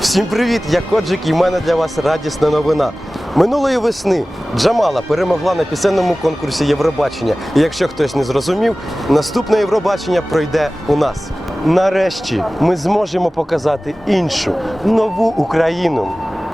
Всім привіт! Я Коджик і в мене для вас радісна новина. Минулої весни Джамала перемогла на пісенному конкурсі Євробачення. І якщо хтось не зрозумів, наступне Євробачення пройде у нас. Нарешті ми зможемо показати іншу нову Україну.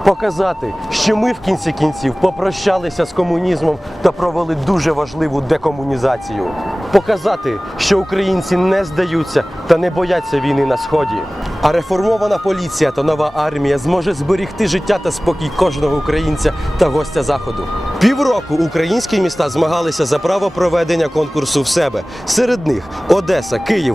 Показати, що ми в кінці кінців попрощалися з комунізмом та провели дуже важливу декомунізацію. Показати, що українці не здаються та не бояться війни на сході. А реформована поліція та нова армія зможе зберігти життя та спокій кожного українця та гостя заходу. Півроку українські міста змагалися за право проведення конкурсу в себе. Серед них Одеса, Київ,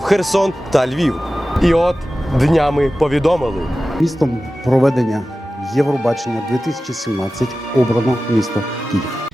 Херсон та Львів. І от днями повідомили. Містом проведення Євробачення 2017 обрано місто Київ.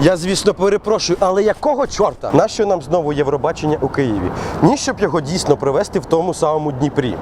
Я, звісно, перепрошую, але якого чорта? Нащо нам знову Євробачення у Києві? Ні, щоб його дійсно провести в тому самому Дніпрі.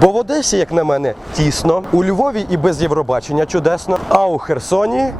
Бо в Одесі, як на мене, тісно, у Львові і без Євробачення чудесно, а у Херсоні.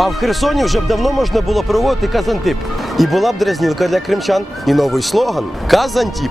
А в Херсоні вже б давно можна було проводити Казантип. І була б дразнілка для кримчан. І новий слоган Казантіп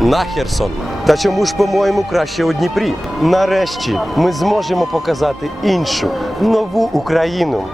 на Херсон. Та чому ж, по-моєму, краще у Дніпрі? Нарешті ми зможемо показати іншу нову Україну.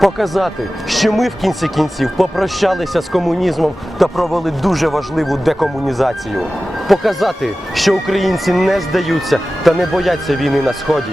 Показати, що ми в кінці кінців попрощалися з комунізмом та провели дуже важливу декомунізацію. Показати, що українці не здаються та не бояться війни на сході.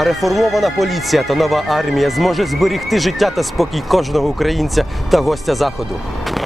А реформована поліція та нова армія зможе зберігти життя та спокій кожного українця та гостя заходу.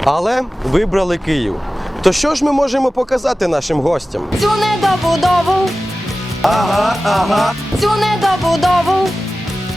Але вибрали Київ. То що ж ми можемо показати нашим гостям? Цю недобудову, Ага, ага, цю недобудову,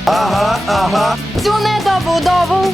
ага, ага, цю недобудову,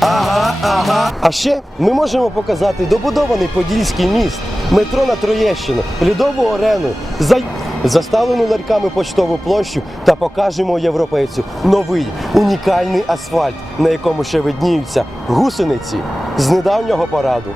ага, ага. А ще ми можемо показати добудований Подільський міст, метро на Троєщину, льодову арену, зай... заставлену ларьками почтову площу та покажемо європейцю новий унікальний асфальт, на якому ще видніються гусениці з недавнього параду.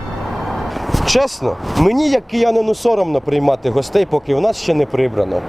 Чесно, мені як киянину соромно приймати гостей, поки у нас ще не прибрано.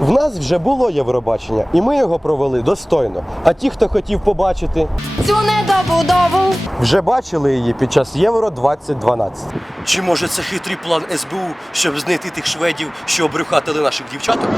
В нас вже було Євробачення, і ми його провели достойно. А ті, хто хотів побачити, цю недобудову, вже бачили її під час Євро 2012. Чи може це хитрий план СБУ, щоб знайти тих шведів, що обрюхатили наших дівчаток?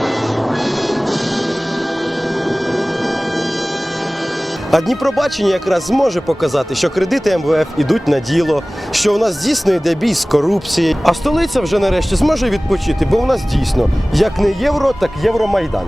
А Дніпробачення якраз зможе показати, що кредити МВФ ідуть на діло, що у нас дійсно йде бій з корупцією. А столиця вже нарешті зможе відпочити, бо у нас дійсно як не євро, так Євромайдан.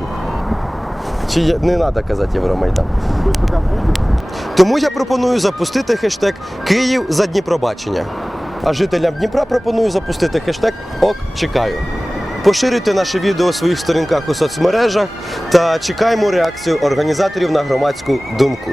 Чи не треба казати Євромайдан? Тому я пропоную запустити хештег Київ за Дніпробачення. А жителям Дніпра пропоную запустити хештег ОК чекаю. Поширюйте наше відео у своїх сторінках у соцмережах та чекаємо реакцію організаторів на громадську думку.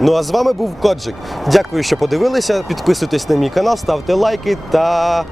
Ну а з вами був Коджик. Дякую, що подивилися. Підписуйтесь на мій канал, ставте лайки та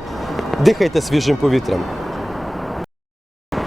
дихайте свіжим повітрям.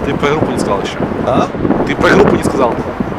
Ты про группу не сказал еще. А? Ты про группу не сказал.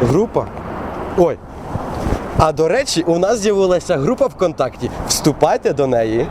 Група. Ой. А до речі, у нас з'явилася група ВКонтакті. Вступайте до неї.